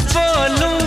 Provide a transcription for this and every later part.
बोलूँ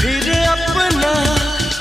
फिर अपना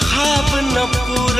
खाब न पूरा